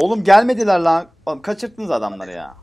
Oğlum gelmediler lan. Oğlum kaçırttınız adamları ya.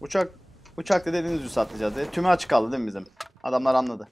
Uçak uçakta dediğiniz üstü atlayacağız. diye. Tümü açık kaldı değil mi bizim? Adamlar anladı.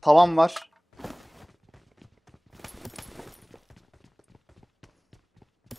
Tavan var.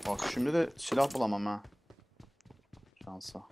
Bak şimdi de silah bulamam ha. Şansa.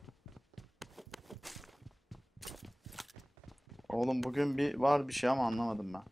Oğlum bugün bir var bir şey ama anlamadım ben.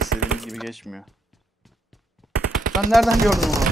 İstediğimiz gibi geçmiyor. Sen nereden gördün onu?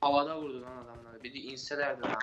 Havada vurdu lan adamları. Bir de inselerdi lan.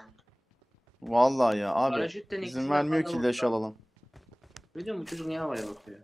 Vallahi ya abi Paraşütten izin ikisini vermiyor havada ki leş vurdular. alalım. Biliyor musun bu çocuk niye havaya bakıyor?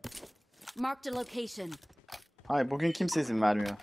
Marked a location. Hayır bugün kimse izin vermiyor.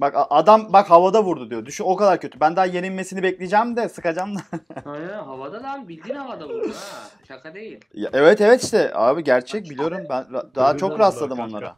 Bak a- adam bak havada vurdu diyor. Düşün o kadar kötü. Ben daha yenilmesini bekleyeceğim de sıkacağım da. Hayır havada lan bildiğin havada vurdu ha. Şaka değil. Ya, evet evet işte abi gerçek biliyorum ben ra- daha çok Ölürler rastladım kanka. onlara.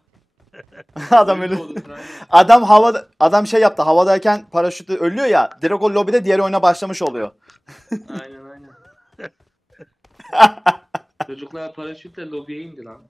adam öyle. Adam havada adam şey yaptı. Havadayken paraşütle ölüyor ya. Direkt o lobide diğer oyuna başlamış oluyor. aynen aynen. Çocuklar paraşütle lobiye indi lan.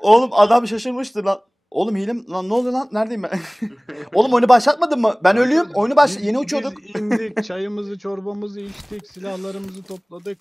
Oğlum adam şaşırmıştır lan. Oğlum hilim lan ne oluyor lan? Neredeyim ben? Oğlum oyunu başlatmadın mı? Ben ölüyorum. Oyunu baş Biz- yeni uçuyorduk. Biz indik, çayımızı, çorbamızı içtik, silahlarımızı topladık.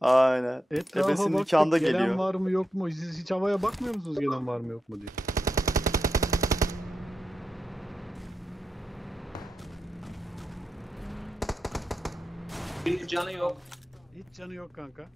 Aynen. Etrafa Ebesinin baktık, nikahında gelen geliyor. var mı yok mu? Siz hiç havaya bakmıyor musunuz gelen var mı yok mu diye. Birinin canı yok. Hiç canı yok kanka.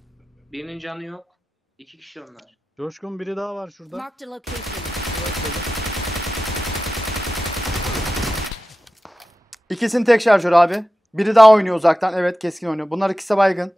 Birinin canı yok. İki kişi onlar. Coşkun biri daha var şurada. Marked a location. İkisinin tek şarjör abi. Biri daha oynuyor uzaktan. Evet keskin oynuyor. Bunlar ikisi baygın.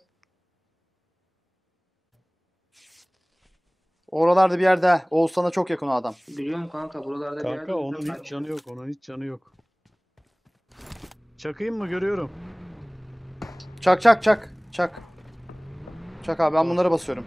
Oralarda bir yerde. Oğuzhan'a çok yakın o adam. Biliyorum kanka buralarda bir yerde Kanka onun hiç canı yok, onun hiç canı yok. Çakayım mı görüyorum. Çak çak çak. Çak. Çak abi ben bunlara basıyorum.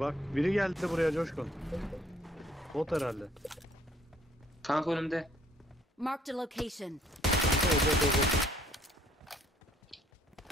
Bak biri geldi buraya Coşkun. Bot herhalde. Kanka önümde. Marked a location.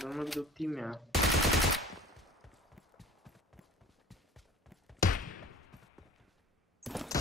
Ben onu bir tutayım ya.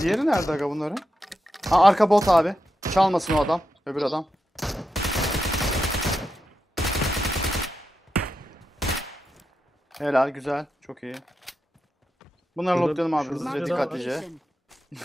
Diğeri nerede aga bunların? Ha arka bot abi. Çalmasın o adam. Öbür adam. Helal güzel. Çok iyi. Bunları Şurada- lootlayalım abi şurada hızlıca dikkatlice.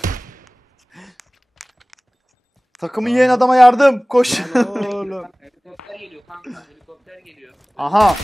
Takımı yiyen adama yardım. Koş. Oğlum. Helikopter geliyor kanka. Helikopter geliyor. Aha.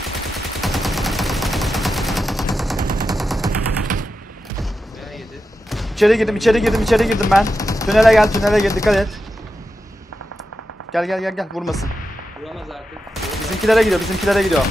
İçeri girdim, içeri girdim, içeri girdim ben. Tünele gel, tünele gel. Dikkat et. Gel gel gel gel. Vurmasın. Vuramaz artık. Bizimkilere gidiyor, bizimkilere gidiyor.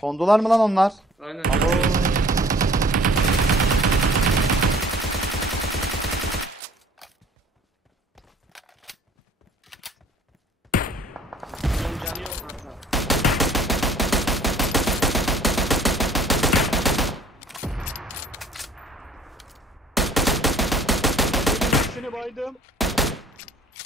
Kondular mı lan onlar? Aynen. Onun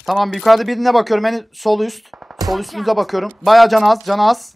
Tamam bir yukarıda birine bakıyorum. En sol üst. Sol üstünüze bakıyorum. Bayağı can az, can az.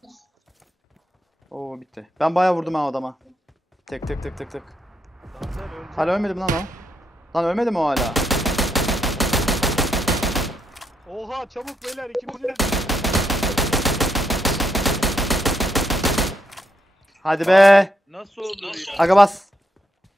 Oo bitti. Ben bayağı vurdum ha adama. Tek tek tek tek tek. Hala ölmedi mi lan o? Lan ölmedi mi o hala? Oha çabuk beyler ikimizi de Hadi be. Nasıl ya? Aga bas.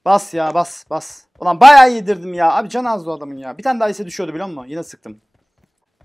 Bas ya bas bas. Ulan bayağı yedirdim ya. Abi can azdı o adamın ya. Bir tane daha ise düşüyordu biliyor musun? Yine sıktım.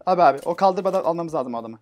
Abi abi o kaldırmadan almamız lazım adamı.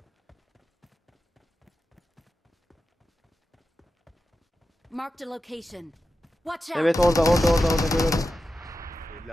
Marked a location. Watch out. Evet orada orada orada orada görüyorum.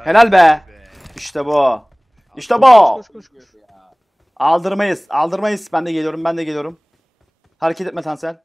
Helal be. İşte bu. İşte bu. koş koş koş. Aldırmayız. Aldırmayız. Ben de geliyorum. Ben de geliyorum. Hareket etme Tansel.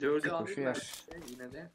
Dördü Koşuyor. ben. Yine de.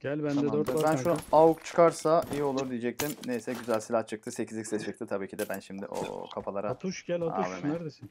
Gel bende Tamamdır. 4 var Ben şu kanka. AUK çıkarsa iyi olur diyecektim. Neyse güzel silah çıktı. 8x çıktı. Tabii ki de ben şimdi o kafalara. Atuş gel Atuş AVM. neredesin?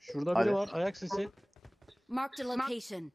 Şurada Hadi. biri var ayak sesi. Marked a location.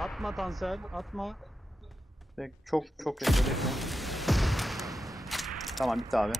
Atma Tansel atma. Bek- Çok çok yakın. bekle. Tamam bitti abi.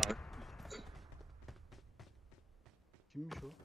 Kimmiş o?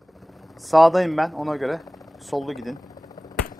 Sağdayım ben ona göre. Sollu gidin.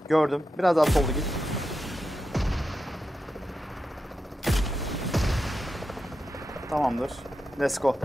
Gördüm. Biraz daha sollu git. Tamamdır. Let's go.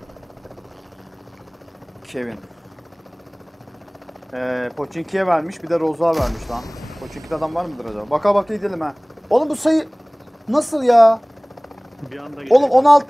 Kevin. Ee, Pochinki'ye vermiş. Bir de Roza vermiş lan. Pochinki'de adam var mıdır acaba? Baka baka gidelim ha. Oğlum bu sayı nasıl ya? Bir anda Oğlum geliyor. 16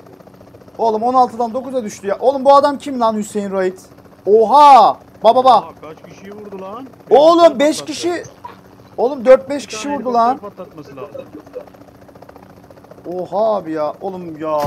Oğlum 16'dan 9'a düştü ya. Oğlum bu adam kim lan Hüseyin Wright? Oha! Baba baba. Aa, kaç kişiyi vurdu lan? Oğlum Helikopter 5 patlattı. kişi Oğlum 4-5 Bir kişi vurdu lan. helikopter patlatması lazım. Oha abi ya. Oğlum ya.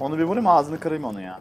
Onu bir vurayım ağzını kırayım onu ya.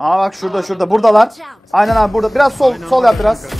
Aa bak şurada şurada buradalar. Aynen abi burada. Biraz sol Aynen sol yap ya biraz. kanka.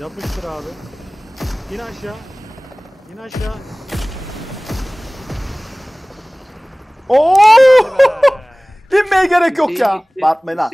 Yapıştır abi. İn aşağı. İn aşağı. Oo! İnmeye gerek yok ya. Bağırtmayın lan.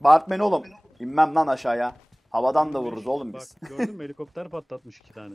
Bağırtmayın oğlum. İnmem lan aşağıya. Havadan da vururuz oğlum biz. Bak gördün mü helikopter patlatmış iki tane.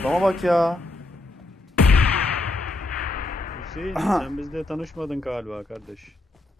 Adama bak ya. Hüseyin sen bizle tanışmadın galiba kardeş.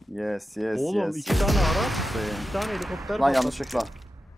Yes yes Oğlum yes. iki tane araç, Hüseyin. bir tane helikopter Lan patlatmış. yanlışlıkla.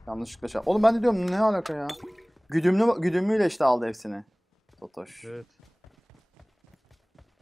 Yanlışlıkla şey. Oğlum ben de diyorum ne alaka ya? Güdümlü güdümlüyle işte aldı hepsini. Totoş. Evet.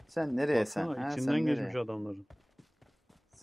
Sen nereye sen? Baksana Ha, içinden sen geçmiş nereye? adamların.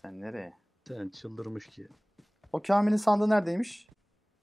Sen nereye? Sen çıldırmış ki. O Kamil'in sandığı neredeymiş?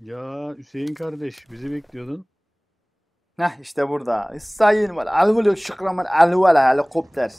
Ya Hüseyin kardeş bizi bekliyordun. Heh işte burada. Sayın var. Almulu şıkraman alvala helikopter.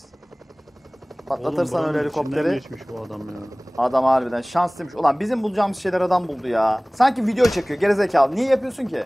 Patlatırsan Oğlum, öyle helikopteri geçmiş bu adam ya. adam harbiden şanslıymış. Ulan bizim bulacağımız şeyler adam buldu ya. Sanki video çekiyor gerizekalı. Niye yapıyorsun ki?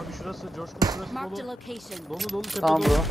Abi şurası Coşkun şurası dolu. Dolu dolu tepe Tamam dolu. bro.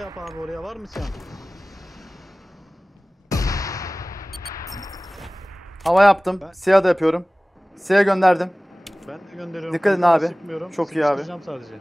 Yap abi oraya var mı siha? Hava yaptım. Ben- Siyah da yapıyorum. Siyah gönderdim. Ben de gönderiyorum. Dikkat edin abi. Sıkmıyorum. Çok iyi abi. Sadece.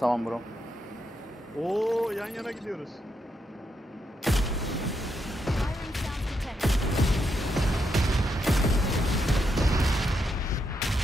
Tamam bro. Oo yan yana gidiyoruz.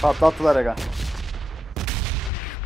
Patlattılar aga.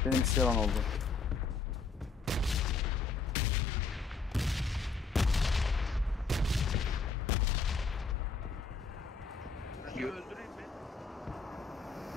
Benim yalan oldu.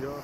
Yok.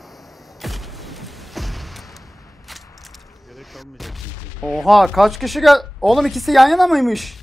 Gerek. Oha kaç kişi gel... Oğlum ikisi yan yana mıymış?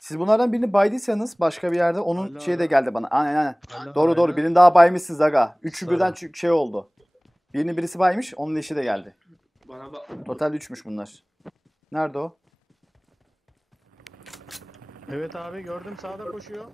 Siz bunlardan birini baydıysanız başka bir yerde onun Hala, şeyi de geldi bana. Aynen aynen. Hala, Doğru doğru hala. birini daha baymışsınız aga. Üçü Tabii. birden çünkü şey oldu. Birini birisi baymış onun eşi de geldi. Bana bak. Total üçmüş bunlar. Nerede o? Evet abi gördüm sağda koşuyor.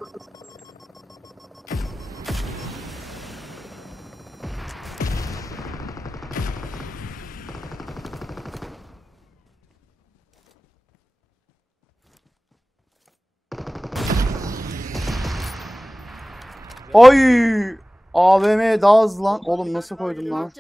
Oy! AVM daha hızlı lan. Oğlum nasıl koydum lan?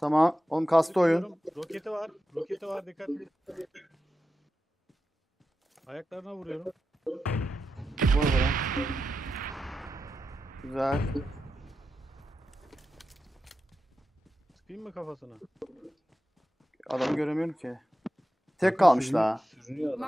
Tamam. Oğlum kastı oyun. Roketi var. Roketi var dikkat. Ayaklarına vuruyorum. Vur bana. Güzel. Sıkayım mı kafasına? Adamı göremiyorum ki. Tek kalmış la. Sürünüyor adam.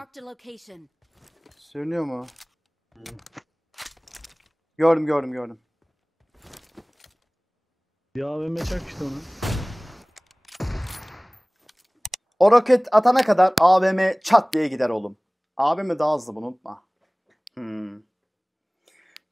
Sürünüyor mu? Gördüm gördüm gördüm. Bir AVM çak işte onu. O roket atana kadar AVM çat diye gider oğlum. AVM daha hızlı bunu unutma. Hmm.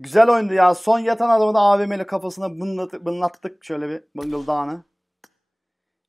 Güzel oyundu ya. Son yatan adamı da AVM ile kafasına bınlat- bınlattık şöyle bir bıngıldağını.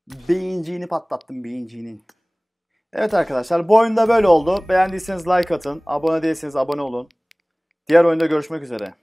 Beyinciğini patlattım beyinciğini. Evet arkadaşlar bu oyunda böyle oldu. Beğendiyseniz like atın. Abone değilseniz abone olun. Diğer oyunda görüşmek üzere.